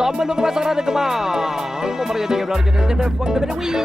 sama lu kemasaran kemar, Kau jadi dia berlari ke depan kita berdua.